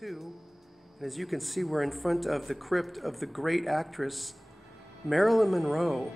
1962. And as you can see, we're in front of the crypt of the great actress Marilyn Monroe.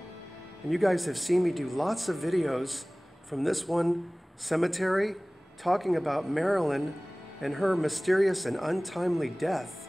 And you guys have seen me do lots of videos from this one cemetery talking about Marilyn and her mysterious and untimely death.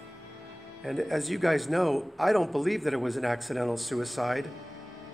And as you guys know, I don't believe that it was an accidental suicide,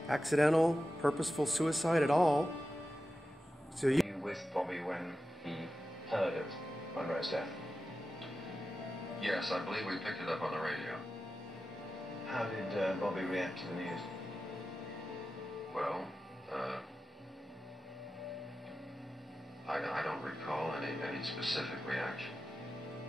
accidental, purposeful suicide at all. So you with Bobby when he heard of Monroe's death? Yes, I believe we picked it up on the radio. How did uh, Bobby react to the news? Well, uh, I, I don't recall any, any specific reaction.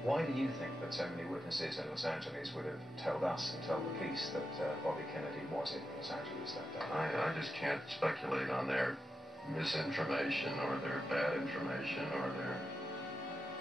Why do you think that so many witnesses in Los Angeles would have told us and told the police that uh, Bobby Kennedy was in Los Angeles that day? I, I just can't speculate on their misinformation or their bad information or their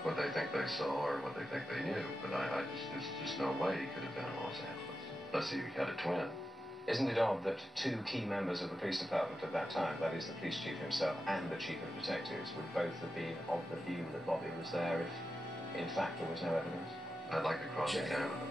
what they think they saw or what they think they knew. But I, I just there's just no way he could have been in Los Angeles unless he had a twin. Isn't it odd that two key members of the police department at that time, that is the police chief himself and the chief of detectives, would both have been of the view that Bobby was there if in fact there was no evidence? I'd like to cross-examine them.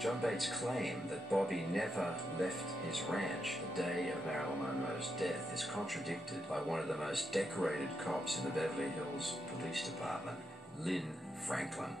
John Bates claimed that Bobby never left his ranch the day of Marilyn Monroe's death is contradicted by one of the most decorated cops in the Beverly Hills Police Department, Lynn Franklin.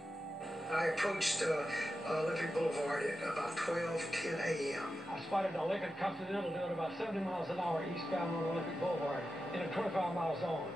I approached uh, Olympic Boulevard at about 12:10 a.m. I spotted a Lincoln Continental doing about 70 miles an hour eastbound on Olympic Boulevard in a 25 mile zone.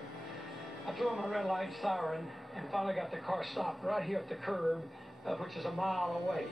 I threw on my red light siren and finally got the car stopped right here at the curb, uh, which is a mile away.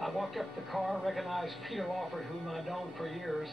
I walked up to the car, recognized Peter Lawford, whom I'd known for years,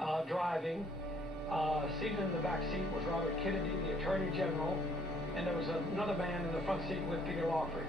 uh, driving. Uh, seated in the back seat was Robert Kennedy, the Attorney General, and there was another man in the front seat with Peter Lawford.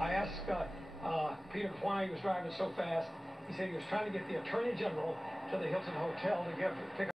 I asked uh, uh, Peter why he was driving so fast. He said he was trying to get the Attorney General to the Hilton Hotel to get pick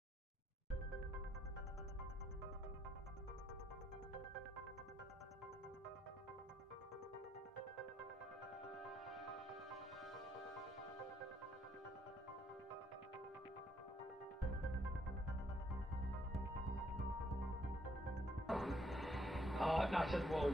and I said, well,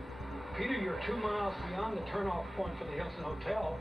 Peter, you're two miles beyond the turnoff point for the Hilton Hotel.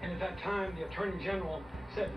And at that time, the Attorney General said,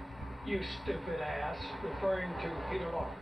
you stupid ass, referring to Peter Lawford.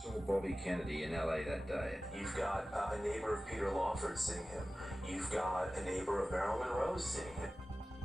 Saw Bobby Kennedy in LA that day. You've got uh, a neighbor of Peter Lawford seeing him. You've got a neighbor of Marilyn Monroe seeing him.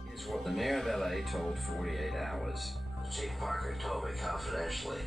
Here's what the mayor of LA told 48 Hours. Chief Parker told me confidentially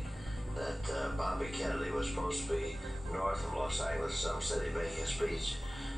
that uh, Bobby Kennedy was supposed to be north of Los Angeles, some city, making a speech,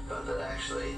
but that actually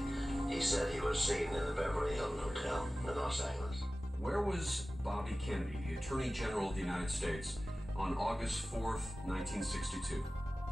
he said he was seen in the Beverly Hilton Hotel in Los Angeles. Where was Bobby Kennedy, the Attorney General of the United States, on August 4th, 1962?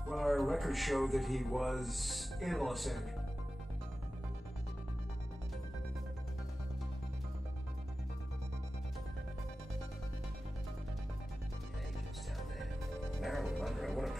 Well, our records show that he was in Los Angeles.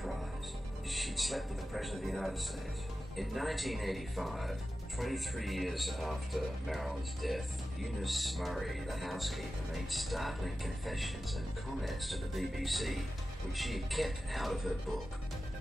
Prize. She'd slept with the President of the United States. In 1985, 23 years after Marilyn's death, Eunice Murray, the housekeeper, made startling confessions and comments to the BBC, which she had kept out of her book.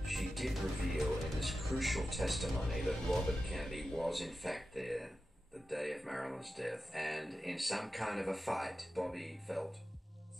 She did reveal in this crucial testimony that Robert Kennedy was in fact there the day of Marilyn's death, and in some kind of a fight, Bobby felt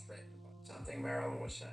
threatened by something Marilyn was saying.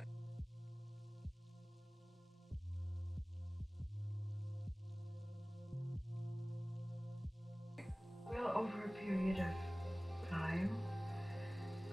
Period of time,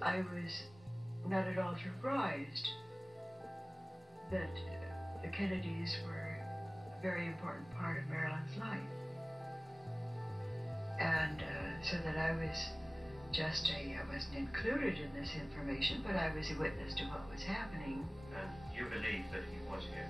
I was not at all surprised that the Kennedys were a very important part of Marilyn's life. And uh, so that I was just a, I wasn't included in this information, but I was a witness to what was happening. And you believe that he was here?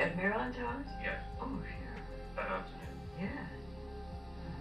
At Marilyn's house? Yes. Oh, sure. That afternoon? Yes.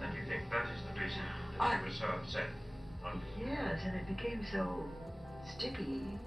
And you think that is the reason that I- he was so upset? on- Yes, and it became so sticky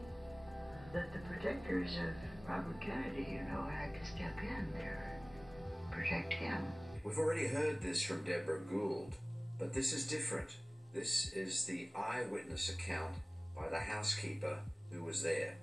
that the protectors of Robert Kennedy, you know, had to step in there, and protect him. We've already heard this from Deborah Gould, but this is different. This is the eyewitness account by the housekeeper who was there.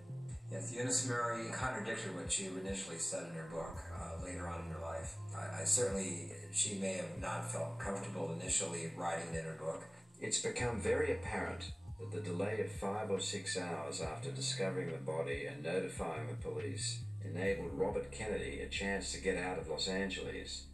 Yes, Eunice Murray contradicted what she initially said in her book uh, later on in her life. I, I certainly, she may have not felt comfortable initially writing in her book. It's become very apparent that the delay of five or six hours after discovering the body and notifying the police enabled Robert Kennedy a chance to get out of Los Angeles.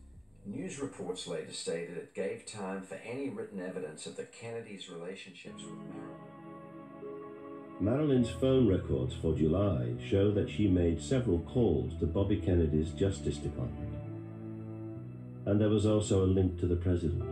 News reports later stated it gave time for any written evidence of the Kennedys' relationships with Marilyn. Marilyn's phone records for July show that she made several calls to Bobby Kennedy's Justice Department. And there was also a link to the president.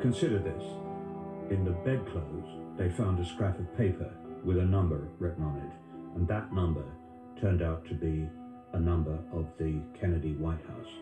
Consider this. In the bedclothes, they found a scrap of paper with a number written on it, and that number turned out to be a number of the Kennedy White House.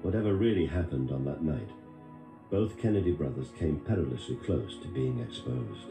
Whatever really happened on that night, both Kennedy brothers came perilously close to being exposed.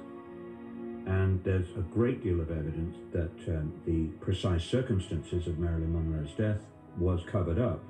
And there's a great deal of evidence that um, the precise circumstances of Marilyn Monroe's death was covered up.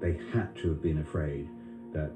They had to have been afraid that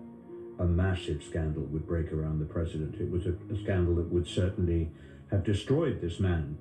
a massive scandal would break around the president. It was a, a scandal that would certainly have destroyed this man.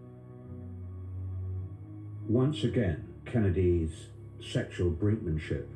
Once again, Kennedy's sexual brinkmanship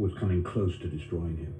was coming close to destroying him.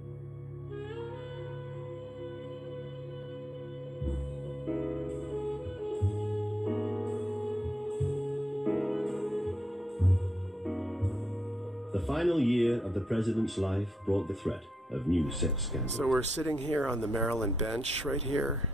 The final year of the president's life brought the threat of new sex scandals. So we're sitting here on the Marilyn bench right here,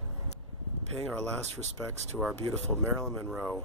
paying our last respects to our beautiful Marilyn Monroe,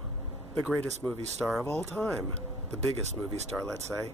the greatest movie star of all time, the biggest movie star, let's say.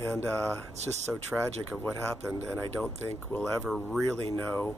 And uh, it's just so tragic of what happened, and I don't think we'll ever really know.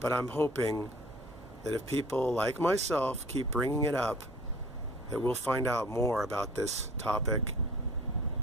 But I'm hoping that if people like myself keep bringing it up, that we'll find out more about this topic.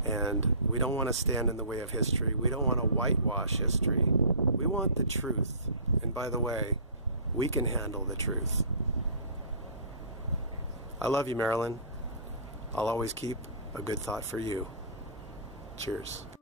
And we don't want to stand in the way of history. We don't want to whitewash history. We want the truth. And by the way, we can handle the truth. I love you, Marilyn. I'll always keep a good thought for you. Cheers.